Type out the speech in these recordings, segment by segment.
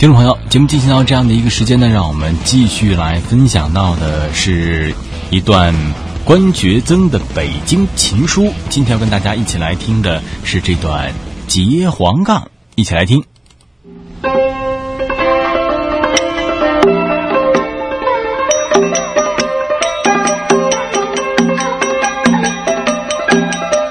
听众朋友，节目进行到这样的一个时间呢，让我们继续来分享到的是一段关觉曾的《北京情书》。今天要跟大家一起来听的是这段《结黄杠》，一起来听。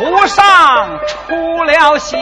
途上出了些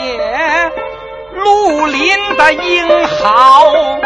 绿林的英豪，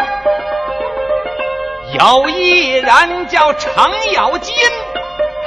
有一人叫程咬金，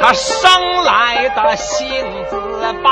他生来的性子暴，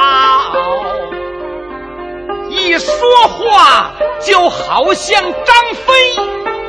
一说话就好像张飞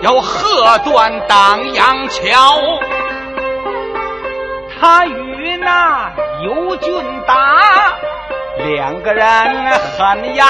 要喝断当阳桥。他与那尤俊达两个人很要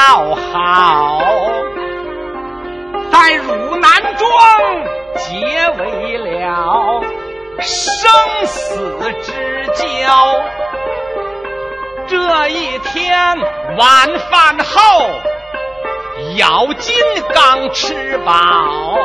好，在汝南庄结为了。生死之交，这一天晚饭后，咬金刚吃饱，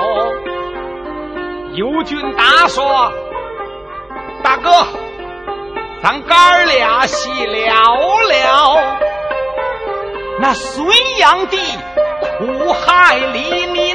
尤俊达说：“大哥，咱哥俩细聊聊，那隋炀帝苦害黎民，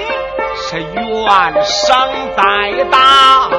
是怨声载道。”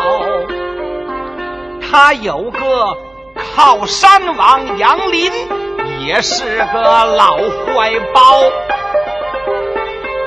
他有个靠山王杨林，也是个老坏包，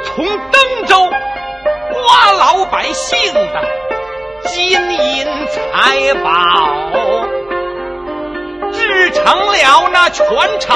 从登州刮老百姓的金银财宝，制成了那全朝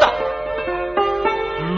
的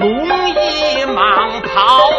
龙衣蟒袍，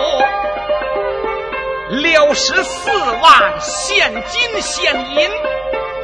六十四万现金现银。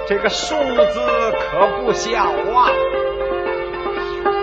这个数字可不小啊！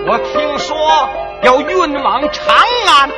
我听说要运往长安，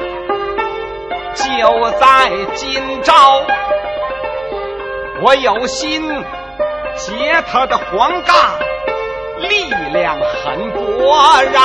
就在今朝。我有心劫他的黄杠，力量很薄弱。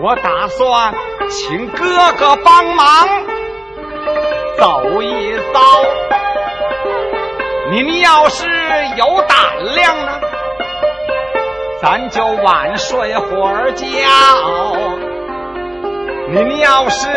我打算请哥哥帮忙走一遭。您要是有胆量呢，咱就晚睡会儿觉；您要是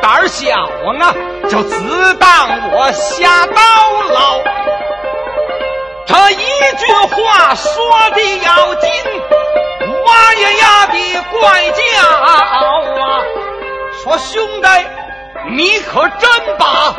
胆小呢，就只当我瞎叨唠。这一句话说的要紧，哇呀呀的怪叫啊！说兄弟，你可真把。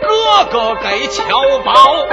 哥哥给乔宝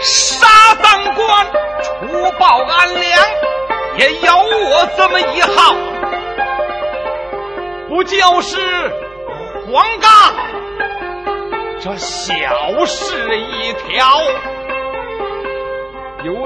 杀当官，除暴安良，也有我这么一号，不就是黄冈这小事一条。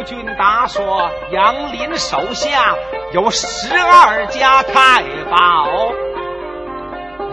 尤俊达说：“杨林手下有十二家太保，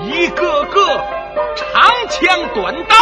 一个个。”长枪短刀，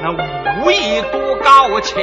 那武艺多高巧。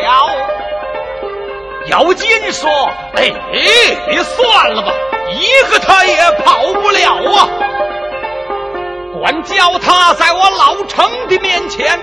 姚金说：“哎，你算了吧，一个他也跑不了啊！管教他在我老程的面前，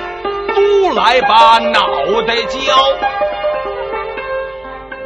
都来把脑袋交。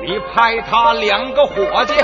你派他两个伙计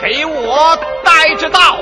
给我带着到。”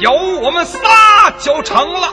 有我们仨就成了，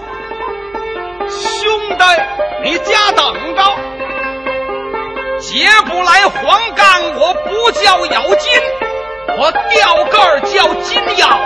兄弟，你家等着，劫不来黄冈，我不叫咬金，我掉个儿叫金咬，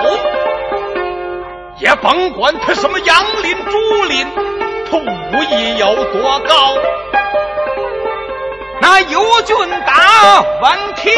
也甭管他什么杨林、朱林，他武艺有多高。那尤俊达闻听，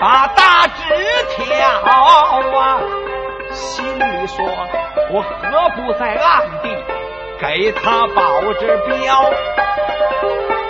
把大枝挑啊，心里说：我何不在暗地给他保着镖？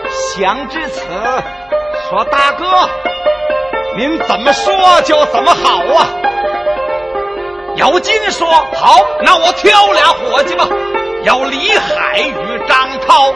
想至此，说大哥，您怎么说就怎么好啊？姚金说好，那我挑俩伙计吧，要李海与张涛。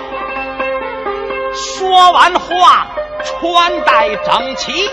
说完话，穿戴整齐，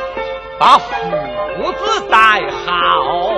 把斧子带好。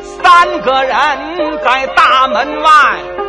三个人在大门外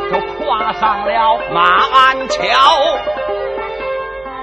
就跨上了马鞍桥。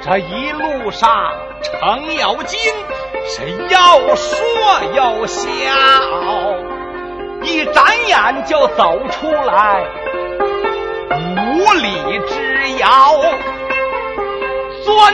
这一路上，程咬金是要说又笑，一眨眼就走出来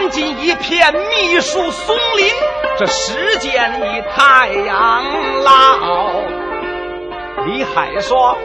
钻进一片密树松林，这时间已太阳老。李海说：“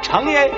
程爷，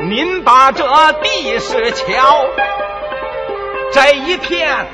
您把这地势瞧。”这一片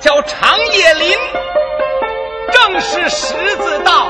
叫长叶林，正是十字道。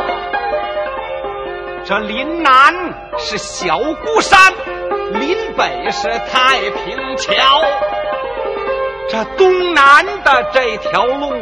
这林南是小孤山，林北是太平桥。这东南的这条路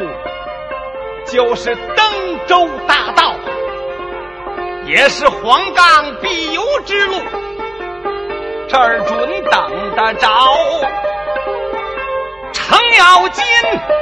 就是登州大道，也是黄冈必游之路。这儿准等得着。程咬金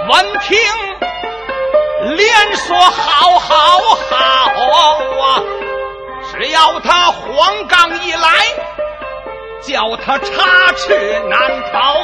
闻听，连说好好好啊！只要他黄冈一来，叫他插翅难逃。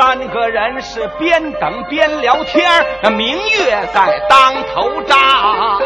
三个人是边等边聊天那明月在当头照啊！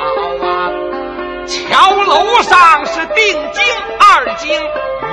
桥楼上是定睛二睛，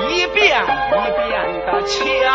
一遍一遍的敲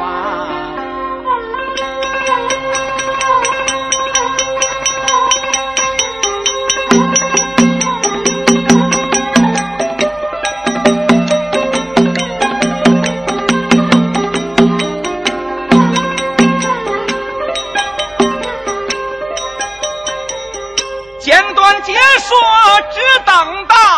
啊！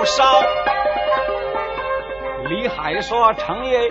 砍树梢。李海说：“程爷，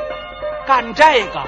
干这个，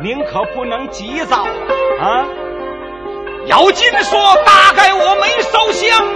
您可不能急躁啊！”姚金说：“大概我没烧香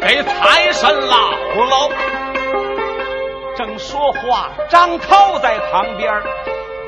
给财神姥姥。”正说话，张涛在旁边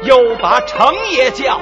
又把程爷叫：“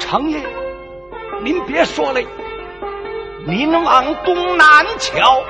程爷。”您别说了，您往东南瞧。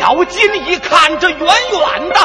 姚金一看，这远远的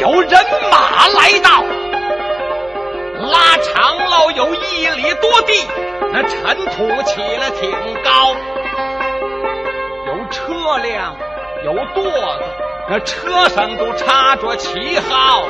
有人马来到，拉长了有一里多地，那尘土起了挺高，有车辆，有垛子，那车上都插着旗号。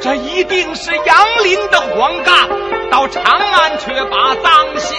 这一定是杨林的黄冈到长安去把赃销，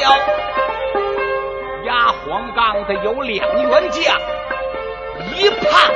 压黄冈的有两员将，一胖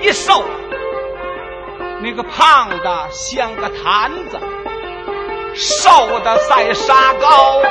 一瘦。那个胖的像个坛子，瘦的赛沙高。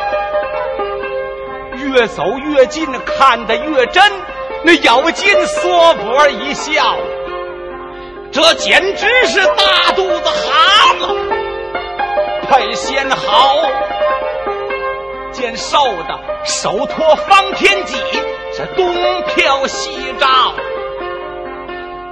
越走越近，看得越真。那咬金缩脖一笑。这简直是大肚子蛤蟆配仙好，见瘦的手托方天戟，是东飘西照；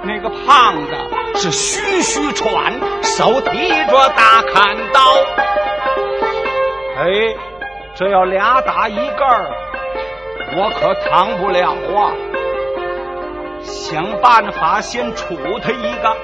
那个胖子是吁吁喘，手提着大砍刀。哎，这要俩打一个儿，我可扛不了啊！想办法先处他一个，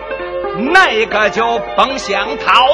那个就甭想逃。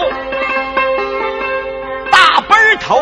大奔头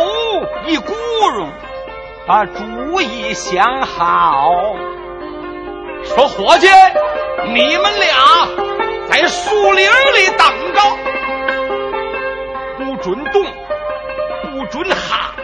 一咕噜，把主意想好，说伙计，你们俩在树林里等着，不准动，不准喊，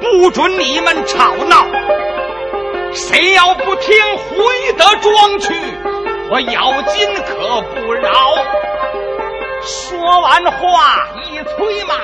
不准你们吵闹。谁要不听，回得庄去，我咬金可不饶。说完话，一催马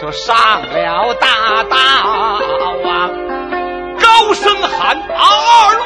就上了大道啊，高声喊：“二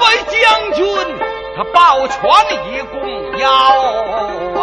位将军，他抱拳一共要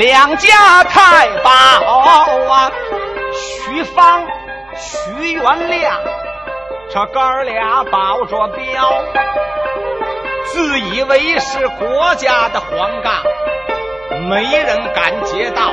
两家太保啊，徐芳、徐元亮，这哥俩保着镖，自以为是国家的皇杠，没人敢劫道，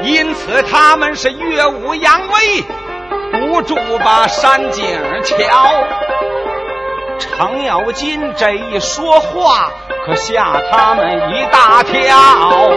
因此他们是耀武扬威，不住把山景瞧。程咬金这一说话。可吓他们一大跳，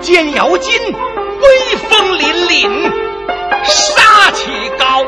见姚金威风凛凛，杀气高，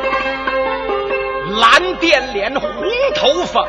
蓝靛脸，红头发，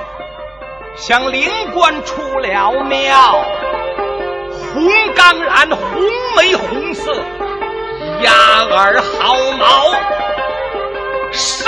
像灵官出了庙，红刚然，红眉红色，鸭儿好毛，身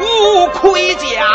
无盔甲。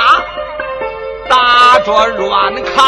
搭着软靠，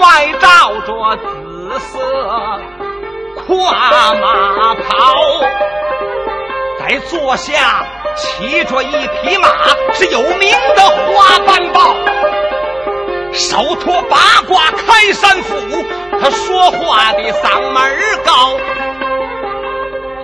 外罩着紫色跨马袍，在坐下骑着一匹马，是有名的花斑豹，手托八卦开山斧，他说话的嗓门高。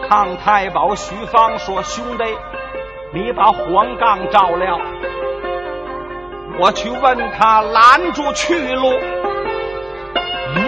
唐太保徐芳说：“兄弟，你把黄杠照料。”我去问他拦住去路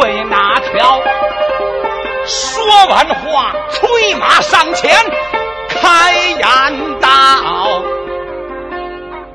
为哪条？说完话，催马上前开言道：“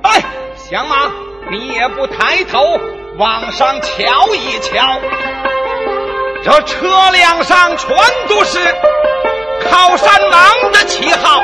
哎，响马，你也不抬头往上瞧一瞧，这车辆上全都是靠山王的旗号，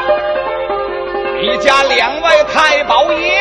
你家两位太保爷。”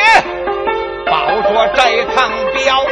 保着这趟镖，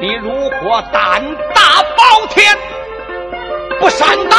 你如果胆大包天，不闪道，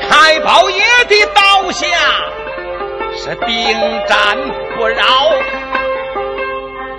太保爷的刀下是定斩不饶。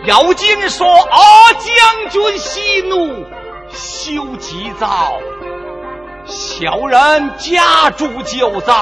姚金说：“啊，将军息怒，休急躁，小人家住就在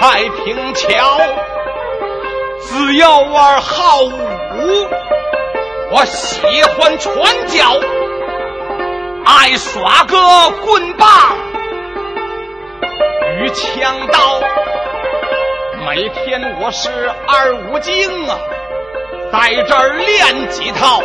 太平桥。”只要玩好武，我喜欢传教，爱耍个棍棒与枪刀。每天我是二五经啊，在这儿练几套。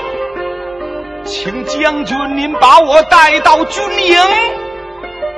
请将军您把我带到军营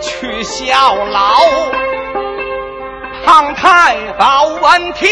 去效劳。唐太保闻听。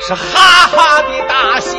是哈哈的大笑，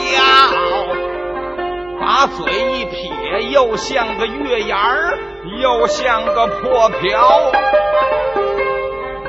把嘴一撇，又像个月牙儿，又像个破瓢。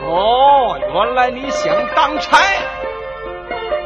哦，原来你想当差，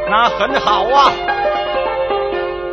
那很好啊。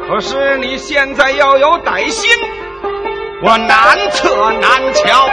可是你现在要有歹心，我难测难瞧。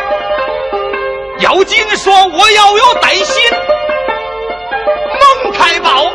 姚金说：“我要有歹心，孟太保。”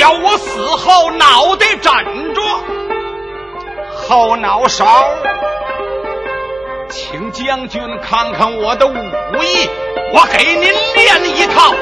叫我死后脑袋枕着后脑勺，请将军看看我的武艺，我给您练一套。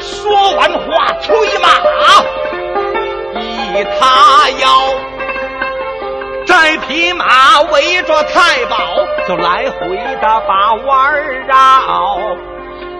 说完话，催马一塌腰，这匹马围着太保就来回的把弯绕，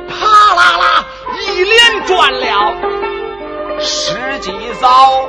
啪啦啦一连转了。十几遭，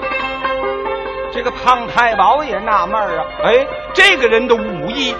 这个胖太保也纳闷啊，哎，这个人的武艺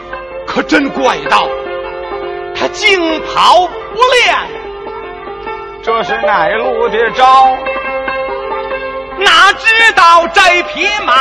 可真怪道，他净跑不练，这是哪路的招？哪知道这匹马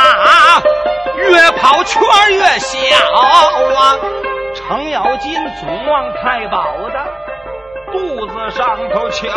越跑圈越小啊！程咬金总往太保的肚子上头瞧，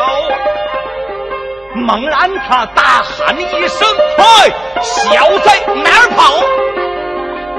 猛然他大喊一声：“嗨，小子哪儿跑？”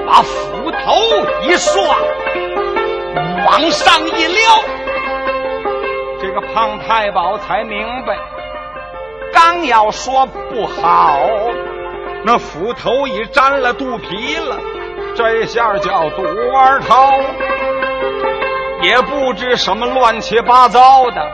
把斧头一刷，往上一撩，这个胖太保才明白，刚要说不好，那斧头已沾了肚皮了。这下叫肚儿疼，也不知什么乱七八糟的，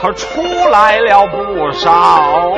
可出来了不少。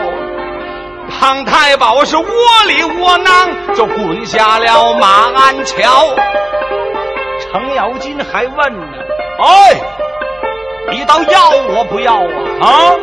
胖太保是窝里窝囊，就滚下了马鞍桥。程咬金还问呢：“哎，你倒要我不要啊？啊，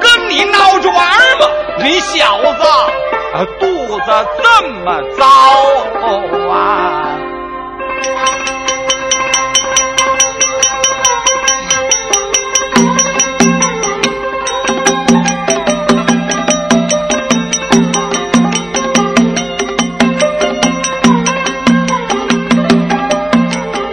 跟你闹着玩吗？你小子！”啊肚子这么糟啊！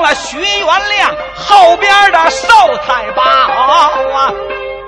了徐元亮后边的少太保啊！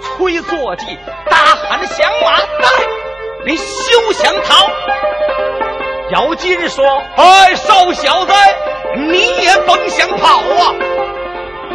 催坐骑大喊响马，带你休想逃！姚金说：“哎，瘦小子，你也甭想跑啊！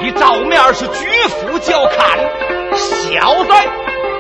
你照面是举斧就砍，小子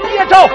别招！”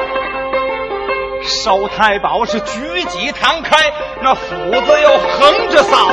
少太保是举戟堂开，那斧子又横着扫。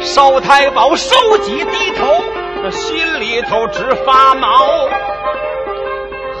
寿太保收戟低头，那心里头直发毛。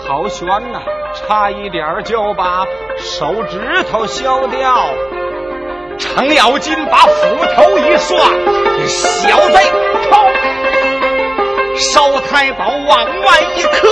好悬呐，差一点就把手指头削掉。程咬金把斧头一刷，小子，冲！寿太保往外一磕，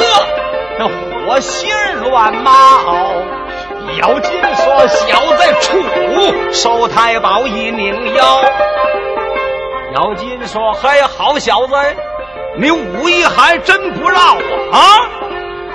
那火星乱冒。咬金说：“小子，出！”寿太保一拧腰。姚金说：“嘿，好小子，你武艺还真不绕啊！啊，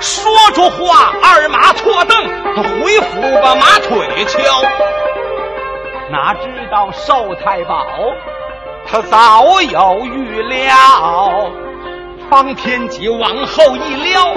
说着话，二马拖蹬，他回府把马腿敲。哪知道寿太保他早有预料，方天戟往后一撩，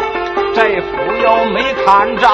这斧又没砍着。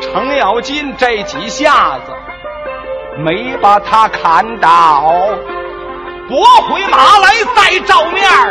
程咬金这几下子没把他砍倒。”夺回马来再照面啊，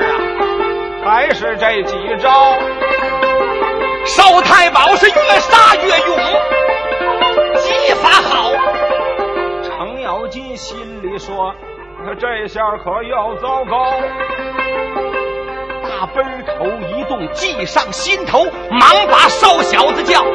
还是这几招。寿太保是越杀越勇，技法好。程咬金心里说：“这下可要糟糕。”大奔头一动，计上心头，忙把瘦小子叫：“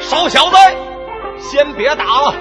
瘦小子，先别打了，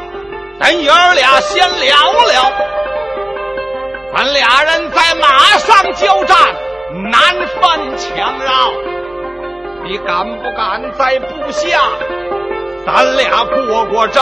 咱爷儿俩先聊聊。”俩人在马上交战，难分强绕。你敢不敢在部下，咱俩过过招？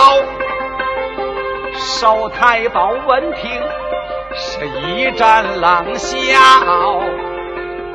少太保闻听，是一阵冷笑。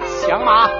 响马，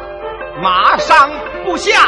马上部下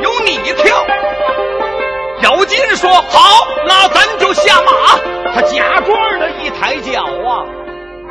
由你挑。姚金说：“好，那咱就下马。”他假装的一抬脚啊。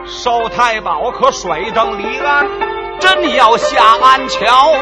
寿太保可甩蹬离鞍，真要下安桥。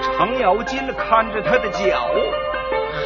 程咬金看着他的脚，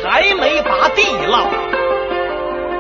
还没把地落，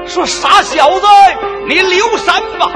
说：“傻小子，你留神吧，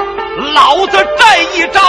老子这一招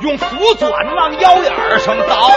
用斧钻往腰眼上凿。”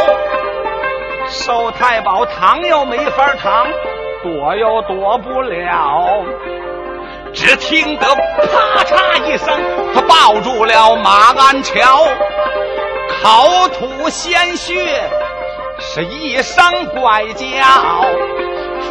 寿太保躺又没法躺，躲又躲不了。只听得啪嚓一声，他抱住了马鞍桥，口吐鲜血，是一声怪叫。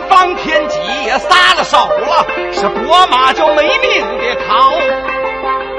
方天戟也撒了手了，是拨马就没命的逃。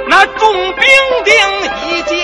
那众兵丁一见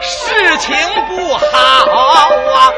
事情不好啊，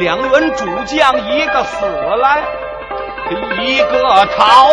两员主将一个死了，一个逃。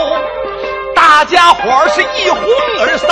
大家伙是一哄而散，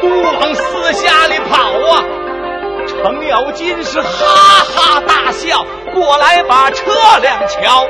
都往四下里跑啊！程咬金是哈哈大笑，过来把车辆瞧，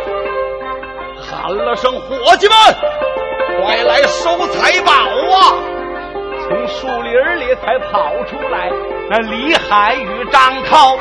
喊了声：“伙计们，快来收财宝啊！从树林里才跑出来，那李海与张涛，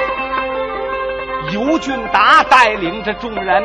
尤俊达带领着众人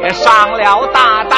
也上了大道。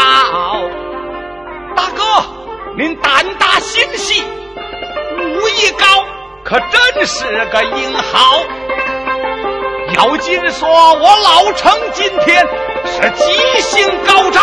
您胆大心细，武艺高，可真是个英豪。姚金说：“我老程今天是吉星高照，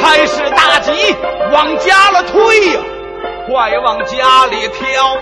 开市大吉，往家了推呀，快往家里挑。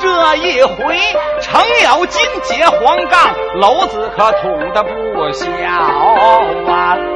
这一回程咬金解黄杠，篓子可捅的不小啊！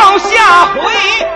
到下回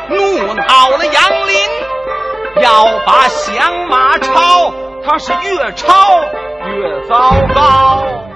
怒恼了杨林，要把降马超，他是越超。”越糟糕。